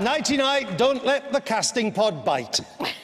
Nighty night, don't let the casting pod bite. Hold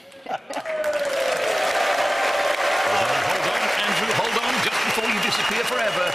on, hold on, Andrew, hold on, just before you disappear forever.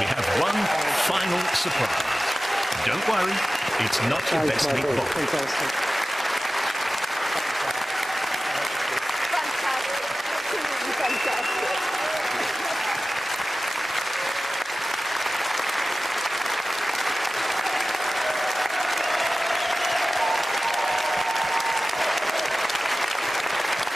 We have one final surprise. Don't worry, it's not your best meat ball. Fantastic.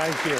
Thank you.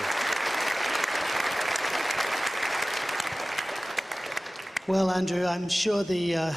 Well, Andrew, I'm sure the uh,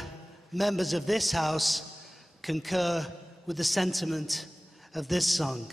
members of this House concur with the sentiment of this song.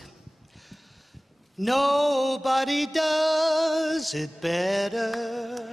Nobody does it better.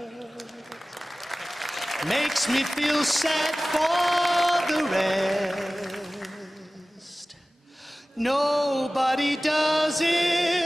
Makes me feel sad for the rest. Nobody does it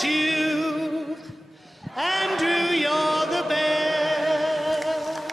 good you. Andrew, you're the best.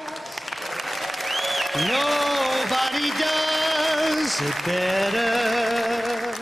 Nobody does it better.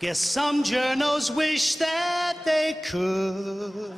Guess some journos wish that they could.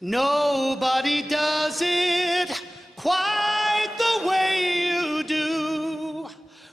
Nobody does it quite the way you do.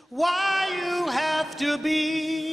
Why you have to be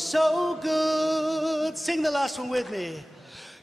so good? Sing the last one with me.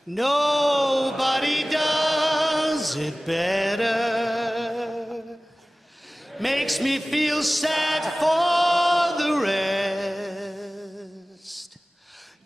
Nobody does it better. Makes me feel sad for the rest.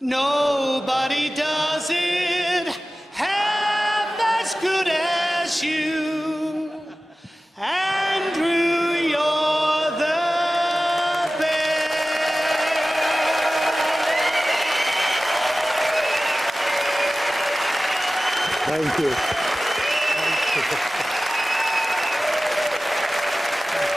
Nobody does it half as good as you.